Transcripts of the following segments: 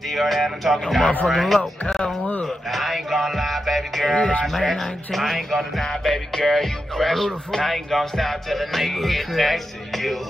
Dior I'm talking I'm about. motherfucking right? low, I ain't gonna lie, baby girl. Yes, I May stretch 19th. I ain't gonna deny, baby girl, you fresh. Beautiful. I ain't gonna stop till the nigga get next to you.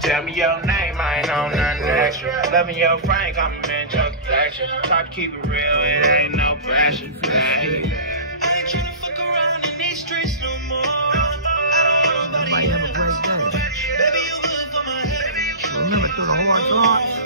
Tell me your name, I ain't on nothing extra. Loving your frame, compliment your collection. Try to keep it real, it ain't no pressure. baby. I ain't tryna fuck around in these streets no more. I don't know Everybody have a great day. Baby, you good for my head. Remember, through the hard times,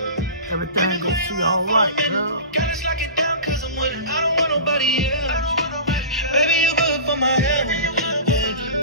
everything gonna see all right, love. Gotta slack it down cause I'm. I don't want nobody else. Baby, you good for my head.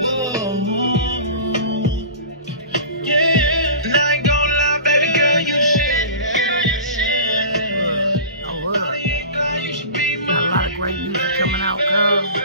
Whoa. Yeah. And I ain't gonna lie, baby girl, you shit. Girl, you shit. Oh, look. Girl, you should be Got a lot of great music coming out, cuz.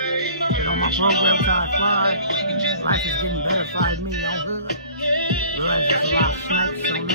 Get on my program, Tide Fly. Life is getting better, find me. Realize there's a lot of snakes on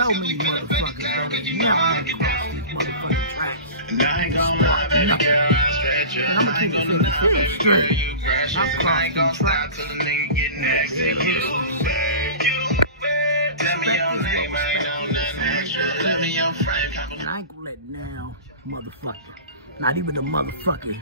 know I had get crossed down. these motherfucking tracks. And I ain't gonna lie, baby girl, I stretch you. And I'm gonna keep gonna it deny, baby girl, straight. I'm And I ain't gonna crossing stop till the nigga get next to you, babe. You, babe. Tell me your name, I ain't on nothing extra. Let me your frame, And I ain't gonna let now, motherfucker, not even the motherfucker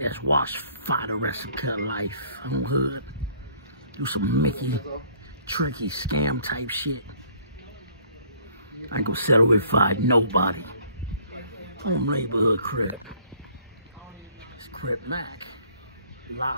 that's watched fight the rest of cut life on hood, do some Mickey, tricky scam type shit. I ain't gonna settle with fight nobody. On neighborhood crib. It's Crip Mac. Live.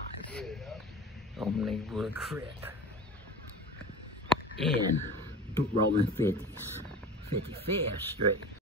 On neighborhood crib. In Rolling 50s. 55th Street.